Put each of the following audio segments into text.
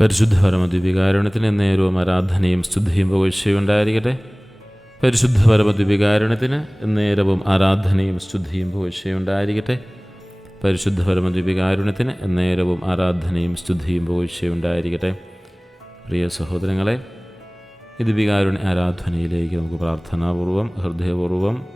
പരിശുദ്ധ പരമദ്വികാരുണ്യത്തിന് എന്നേരവും ആരാധനയും സ്തുതിയും ഉണ്ടായിരിക്കട്ടെ. പരിശുദ്ധ പരമദ്വികാരുണ്യത്തിന് എന്നേരവും ആരാധനയും സ്തുതിയും ഉണ്ടായിരിക്കട്ടെ. പരിശുദ്ധ പരമദ്വികാരുണ്യത്തിന് എന്നേരവും ആരാധനയും സ്തുതിയും ഉണ്ടായിരിക്കട്ടെ. പ്രിയ സഹോദരങ്ങളെ ഈ ദിവികാരുണ്യ ആരാധനയിലേക്ക് നമുക്ക് പ്രാർത്ഥനാപൂർവം ഹൃദയപൂർവം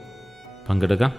പങ്കെടുക്കാം.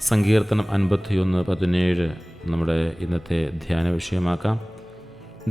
സങ്കീർത്തനം അൻപത്തിയൊന്ന് പതിനേഴ് നമ്മുടെ ഇന്നത്തെ ധ്യാന വിഷയമാക്കാം.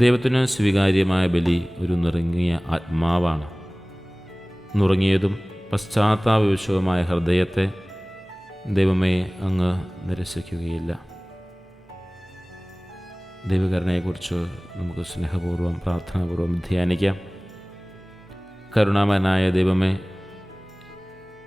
ദൈവത്തിന് സ്വീകാര്യമായ ബലി ഒരു നുറങ്ങിയ ആത്മാവാണ്. നുറങ്ങിയതും പശ്ചാത്താപവിഷവുമായ ഹൃദയത്തെ ദൈവമേ അങ്ങ് നിരസിക്കുകയില്ല. ദൈവകരുണയെക്കുറിച്ച് നമുക്ക് സ്നേഹപൂർവം പ്രാർത്ഥനാപൂർവം ധ്യാനിക്കാം. കരുണാമനായ ദൈവമേ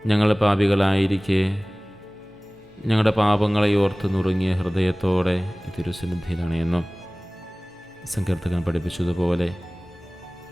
ഞങ്ങൾ പാപികളായിരിക്കെ ഞങ്ങളുടെ പാപങ്ങളെ ഓർത്ത് നുറുങ്ങിയ ഹൃദയത്തോടെ തിരുസന്നിധിയിലാണ് എന്നും സങ്കീർത്തകൻ പഠിപ്പിച്ചതുപോലെ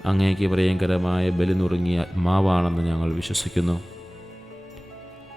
അങ്ങേക്ക് പ്രിയങ്കരമായ ബലി നുറുങ്ങിയ ആത്മാവാണെന്ന് ഞങ്ങൾ വിശ്വസിക്കുന്നു.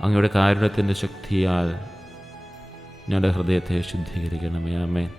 അങ്ങയുടെ കാരുണ്യത്തിന്റെ ശക്തിയാൽ ഞങ്ങളുടെ ഹൃദയത്തെ ശുദ്ധീകരിക്കണമേ അമ്മേ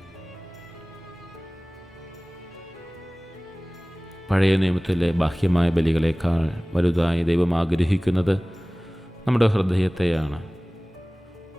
പഴയ നിയമത്തിലെ ബാഹ്യമായ ബലികളേക്കാൾ വലുതായി ദൈവം ആഗ്രഹിക്കുന്നത് നമ്മുടെ ഹൃദയത്തെയാണ്.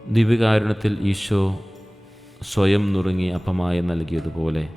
ദിവ്യകാരുണത്തിൽ ഈശോ സ്വയം നുറുങ്ങി അപ്പമായി നൽകിയതുപോലെ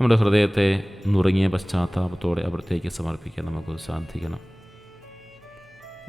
നമ്മുടെ ഹൃദയത്തെ നുറുങ്ങിയ പശ്ചാത്താപത്തോടെ അവിടത്തേക്ക് സമർപ്പിക്കാൻ നമുക്ക് സാധിക്കണം.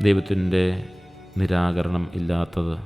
ദൈവത്തിന്റെ നിരാകരണം ഇല്ലാത്തത്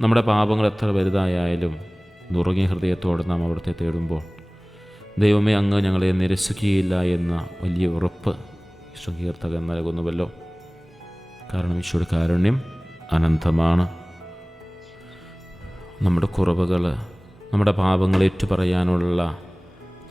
നമ്മുടെ പാപങ്ങൾ എത്ര വലുതായാലും നുറുങ്ങിയ ഹൃദയത്തോടെ നാം അവിടുത്തെ തേടുമ്പോൾ ദൈവമേ അങ്ങ് ഞങ്ങളെ നിരസിക്കുകയില്ല എന്ന വലിയ ഉറപ്പ് സുഖീർത്തകൻ നൽകുന്നുവല്ലോ. കാരണം ഈശോയുടെ കാരുണ്യം അനന്തമാണ്. നമ്മുടെ കുറവുകൾ നമ്മുടെ പാപങ്ങൾ ഏറ്റുപറയാനുള്ള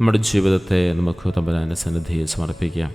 നമ്മുടെ ജീവിതത്തെ നമുക്ക് തമ്പുരാന്റെ സന്നിധിയിൽ സമർപ്പിക്കാം.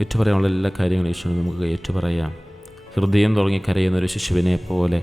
ഏറ്റുപറയാനുള്ള എല്ലാ കാര്യങ്ങളും ഈശോനെ നമുക്ക് ഏറ്റുപറയാം. ഹൃദയം തുടങ്ങി കരയുന്ന ഒരു ശിശുവിനെ പോലെ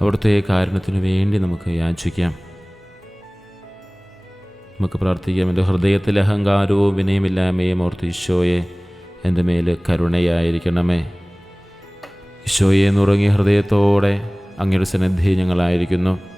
അവിടുത്തെ കാരണത്തിന് വേണ്ടി നമുക്ക് യാചിക്കാം. നമുക്ക് പ്രാർത്ഥിക്കാം എന്റെ ഹൃദയത്തിൽ അഹങ്കാരവും വിനയമില്ലായ്മയും ഓർത്ത് ഈശോയെ എന്റെ മേൽ കരുണയായിരിക്കണമേ. ഈശോയെ നുറങ്ങിയ ഹൃദയത്തോടെ അങ്ങയുടെ സന്നിധി ഞങ്ങളായിരിക്കുന്നു.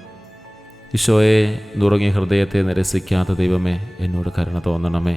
ഈശോയെ നുറങ്ങിയ ഹൃദയത്തെ നിരസിക്കാത്ത ദൈവമേ എന്നോട് കരുണ തോന്നണമേ.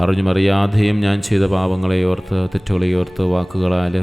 അറിഞ്ഞുമറിയാതെയും ഞാൻ ചെയ്ത പാപങ്ങളെ ഓർത്ത് തെറ്റുകളെ ഓർത്ത് വാക്കുകളാൽ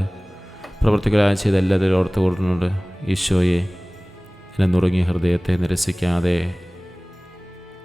പ്രവൃത്തികളാൽ ചെയ്ത എല്ലാത്തിലും ഓർത്ത് കൊടുക്കുന്നുണ്ട് ഈശോയെ എന്നെ നുറങ്ങിയ ഹൃദയത്തെ നിരസിക്കാതെ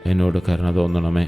എന്നോട് കരുണ തോന്നണമേ.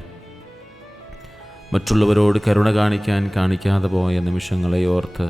മറ്റുള്ളവരോട് കരുണ കാണിക്കാൻ കാണിക്കാതെ പോയ നിമിഷങ്ങളെ ഓർത്ത്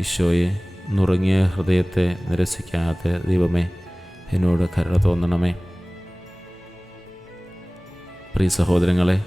ഈശോയെ നുറങ്ങിയ ഹൃദയത്തെ നിരസിക്കാതെ ദൈവമേ എന്നോട് കരുണ തോന്നണമേ. പ്രിയ സഹോദരങ്ങളെ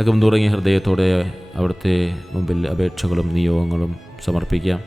തകം തുടങ്ങിയ ഹൃദയത്തോടെ അവിടുത്തെ മുമ്പിൽ അപേക്ഷകളും നിയോഗങ്ങളും സമർപ്പിക്കാം.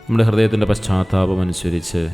നമ്മുടെ ഹൃദയത്തിന്റെ പശ്ചാത്താപം അനുസരിച്ച്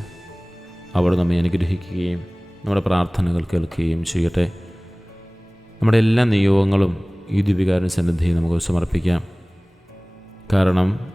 അവിടെ നമ്മെ അനുഗ്രഹിക്കുകയും നമ്മുടെ പ്രാർത്ഥനകൾ കേൾക്കുകയും ചെയ്യട്ടെ. നമ്മുടെ എല്ലാ നിയോഗങ്ങളും ഈ ദീപികാരൻ സന്നിധിയിൽ നമുക്ക് സമർപ്പിക്കാം. കാരണം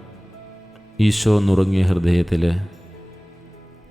ഈശോ നുറുങ്ങിയ ഹൃദയത്തിൽ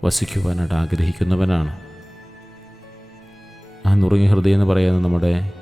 വസിക്കുവാനായിട്ട് ആഗ്രഹിക്കുന്നവനാണ്. ആ നുറുങ്ങിയ ഹൃദയം എന്ന് പറയുന്നത് നമ്മുടെ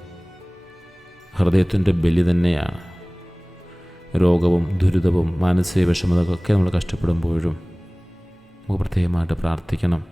ഹൃദയത്തിന്റെ ബലി തന്നെയാണ്. രോഗവും ദുരിതവും മാനസിക വിഷമതകളൊക്കെ നമ്മൾ കഷ്ടപ്പെടുമ്പോഴും നമുക്ക് പ്രത്യേകമായിട്ട് പ്രാർത്ഥിക്കണം.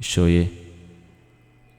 ഈശോയെ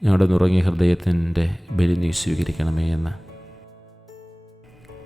ഞങ്ങളുടെ നുറങ്ങിയ ഹൃദയത്തിന്റെ ബലി നീ സ്വീകരിക്കണമേ എന്ന്.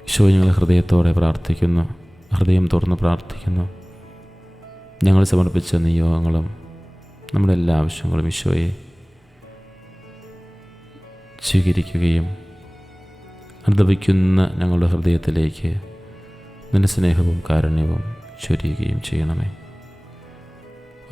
ഈശോ ഞങ്ങൾ ഹൃദയത്തോടെ പ്രാർത്ഥിക്കുന്നു. ഹൃദയം തുറന്ന് പ്രാർത്ഥിക്കുന്നു. ഞങ്ങൾ സമർപ്പിച്ച നിയോഗങ്ങളും നമ്മുടെ എല്ലാ ആവശ്യങ്ങളും ഈശോയെ സ്വീകരിക്കുകയും അനുഭവിക്കുന്ന ഞങ്ങളുടെ ഹൃദയത്തിലേക്ക് നിന്റെ സ്നേഹവും കാരുണ്യവും ചൊരിയുകയും ചെയ്യണമേ.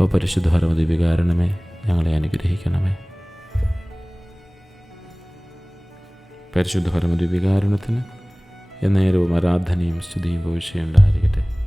ഓ പരിശുദ്ധ വികാരണമേ ഞങ്ങളെ അനുഗ്രഹിക്കണമേ. പരിശുദ്ധ പരമദിവികാരണത്തിന് എന്നേരവും ആരാധനയും സ്തുതിയും ഭവിഷ്യണ്ടായിരിക്കട്ടെ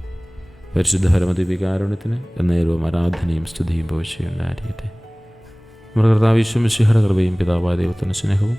പരിശുദ്ധ പരമദിവികാരുണ്യത്തിന് എന്നേരവും ആരാധനയും സ്തുതിയും ഭവിഷ്യണ്ടായിരിക്കട്ടെ നമ്മുടെ കർത്താവിശ്വം ശിഹട കൃപയും പിതാവായ സ്നേഹവും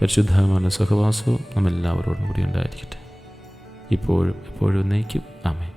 പരിശുദ്ധമായ സഹവാസവും നമ്മെല്ലാവരോടും കൂടി ഉണ്ടായിരിക്കട്ടെ. ഇപ്പോഴും എപ്പോഴും നയിക്കും. ആമേ